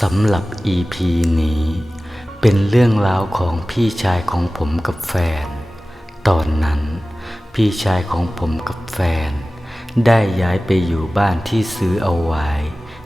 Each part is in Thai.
สำหรับ EP นี้ เป็นเรื่องราวของพี่ชายของผมกับแฟน ตอนนั้น พี่ชายของผมกับแฟน ได้ย้ายไปอยู่บ้านที่ซื้อเอาไว้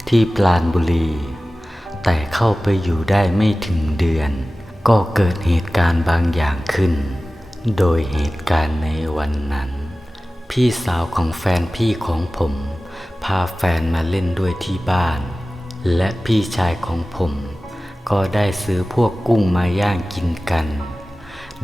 ที่ปราณบุรี แต่เข้าไปอยู่ได้ไม่ถึงเดือน ก็เกิดเหตุการณ์บางอย่างขึ้น โดยเหตุการณ์ในวันนั้น พี่สาวของแฟนพี่ของผม พาแฟนมาเล่นด้วยที่บ้าน และพี่ชายของผม ก็ได้ซื้อพวกกุ้งมาย่างกินกัน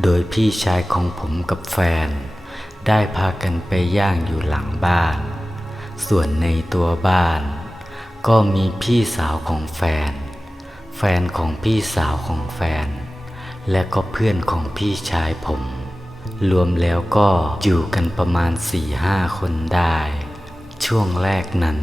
โดยพี่ชายของผมกับแฟน ได้พากันไปย่างอยู่หลังบ้าน ส่วนในตัวบ้าน ก็มีพี่สาวของแฟน แฟนของพี่สาวของแฟน และก็เพื่อนของพี่ชายผม รวมแล้วก็อยู่กันประมาณสี่ห้าคนได้ ช่วงแรกนั้น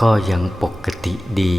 ก็ยังปกติดี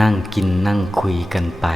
นั่งกินนั่งคุยกันไป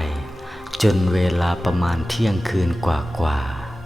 จนเวลาประมาณเที่ยงคืนกว่า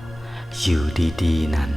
ๆอยู่ดีๆนั้น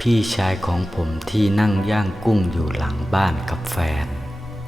พี่ชายของผมที่นั่งย่างกุ้งอยู่หลังบ้านกับแฟน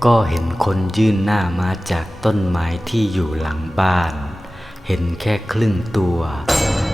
ก็เห็นคนยื่นหน้ามาจากต้นไม้ที่อยู่หลังบ้าน เห็นแค่ครึ่งตัว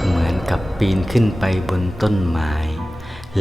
เหมือนกับปีนขึ้นไปบนต้นไม้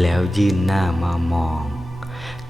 แล้วยื่นหน้ามามอง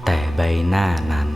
แต่ใบหน้านั้น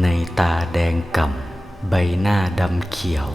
ในตาแดงก่ำใบหน้าดำเขียว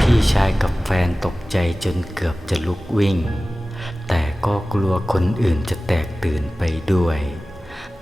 พี่ชายกับแฟนตกใจจนเกือบจะลุกวิ่ง แต่ก็กลัวคนอื่นจะแตกตื่นไปด้วย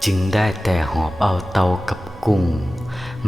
จึงได้แต่หอบเอาเตากับกุ้ง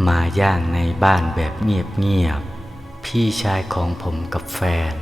มาย่างในบ้านแบบเงียบๆพี่ชายของผมกับแฟน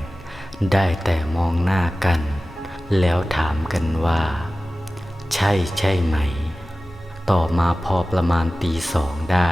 ได้แต่มองหน้ากัน แล้วถามกันว่า ใช่ใช่ไหม ต่อมาพอประมาณตีสองได้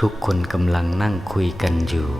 ทุกคนกำลังนั่งคุยกันอยู่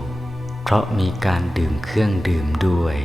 เพราะมีการดื่มเครื่องดื่มด้วย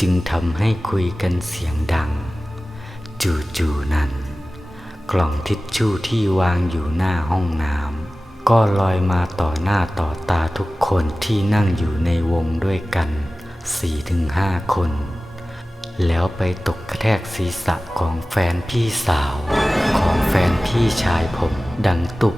จึงทำให้คุยกันเสียงดัง จู่ๆนั้น กล่องทิชชู่ที่วางอยู่หน้าห้องน้ำก็ลอยมาต่อหน้าต่อตาทุกคนที่นั่งอยู่ในวงด้วยกันสี่ถึงห้าคน แล้วไปตกกระแทกศีรษะของแฟนพี่สาว ของแฟนพี่ชายผม ดังตุบ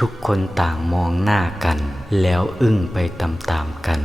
ทุกคนต่างมองหน้ากัน แล้วอึ้งไปตามๆกัน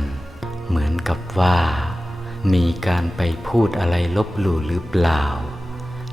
เหมือนกับว่า มีการไปพูดอะไรลบหลู่หรือเปล่า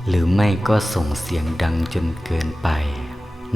หรือไม่ก็ส่งเสียงดังจนเกินไป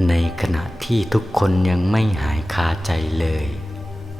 ในขณะที่ทุกคนยังไม่หายคาใจเลย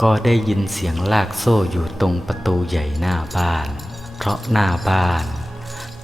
ก็ได้ยินเสียงลากโซ่อยู่ตรงประตูใหญ่หน้าบ้าน เพราะหน้าบ้าน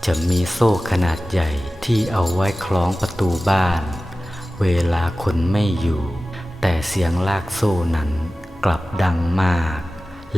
จะมีโซ่ขนาดใหญ่ที่เอาไว้คล้องประตูบ้าน เวลาคนไม่อยู่ แต่เสียงลากโซ่นั้นกลับดังมาก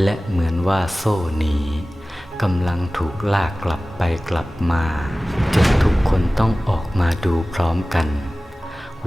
และเหมือนว่าโซ่นี้กำลังถูกลากกลับไปกลับมา จนทุกคนต้องออกมาดูพร้อมกัน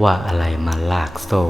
ว่าอะไรมาลากโซ่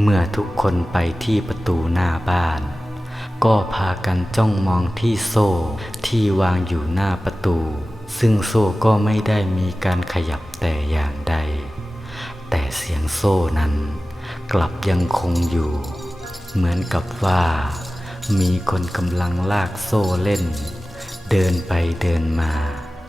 เมื่อทุกคนไปที่ประตูหน้าบ้าน ก็พากันจ้องมองที่โซ่ที่วางอยู่หน้าประตู ซึ่งโซ่ก็ไม่ได้มีการขยับแต่อย่างใด แต่เสียงโซ่นั้น กลับยังคงอยู่ เหมือนกับว่า มีคนกำลังลากโซ่เล่น เดินไปเดินมา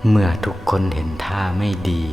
เมื่อทุกคนเห็นท่าไม่ดี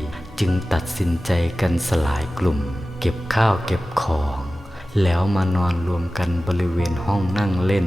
จึงตัดสินใจกันสลายกลุ่ม เก็บข้าวเก็บของ แล้วมานอนรวมกันบริเวณห้องนั่งเล่น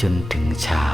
จนถึงเช้า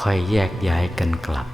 ค่อยแยกย้ายกันกลับ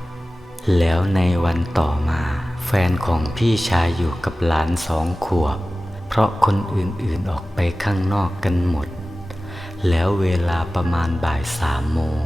แล้วในวันต่อมา แฟนของพี่ชายอยู่กับหลานสองขวบ เพราะคนอื่นๆออกไปข้างนอกกันหมด แล้วเวลาประมาณบ่ายสามโมง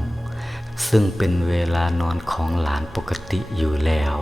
ซึ่งเป็นเวลานอนของหลานปกติอยู่แล้ว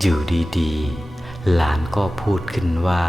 อยู่ดีๆ หลานก็พูดขึ้นว่า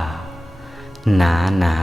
นานา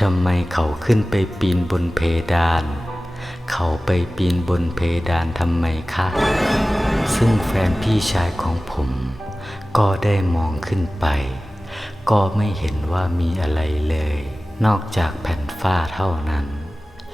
ทำไมเขาขึ้นไปปีนบนเพดาน เขาไปปีนบนเพดานทำไมคะ ซึ่งแฟนพี่ชายของผม ก็ได้มองขึ้นไป ก็ไม่เห็นว่ามีอะไรเลย นอกจากแผ่นฝ้าเท่านั้น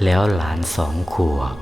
แล้วหลานสองขวบ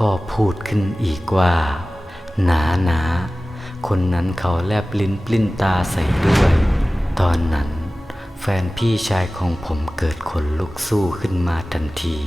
ก็พูดขึ้นอีกว่า หนาหนาคนนั้นเขาแลบลิ้นปลิ้นตาใส่ด้วย ตอนนั้น แฟนพี่ชายของผมเกิดขนลุกสู้ขึ้นมาทันที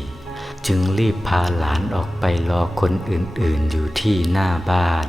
จึงรีบพาหลานออกไปรอคนอื่นๆอยู่ที่หน้าบ้าน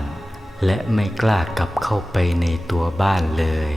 และไม่กล้ากลับเข้าไปในตัวบ้านเลย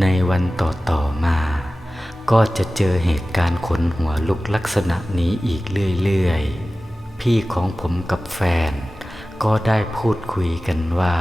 ในวันต่อๆมา ก็จะเจอเหตุการณ์ขนหัวลุกลักษณะนี้อีกเรื่อยๆ พี่ของผมกับแฟน ก็ได้พูดคุยกันว่า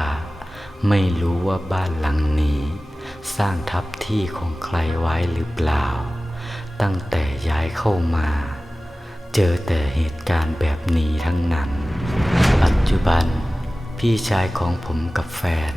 ไม่รู้ว่าบ้านหลังนี้ สร้างทับที่ของใครไว้หรือเปล่า ตั้งแต่ย้ายเข้ามา เจอแต่เหตุการณ์แบบนี้ทั้งนั้น ปัจจุบันพี่ชายของผมกับแฟน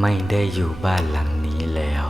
ไม่ได้อยู่บ้านหลังนี้แล้ว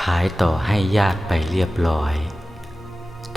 ขายต่อให้ญาติไปเรียบร้อย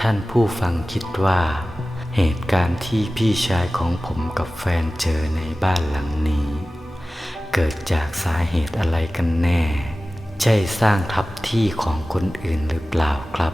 ท่านผู้ฟังคิดว่า เหตุการณ์ที่พี่ชายของผมกับแฟนเจอในบ้านหลังนี้ เกิดจากสาเหตุอะไรกันแน่ ใช่สร้างทับที่ของคนอื่นหรือเปล่าครับ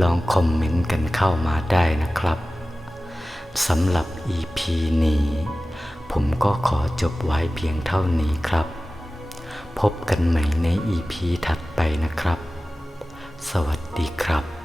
ลองคอมเมนต์กันเข้ามาได้นะครับสำหรับ EP นี้ ผมก็ขอจบไว้เพียงเท่านี้ครับ พบกันใหม่ใน EP ถัดไปนะครับ สวัสดีครับ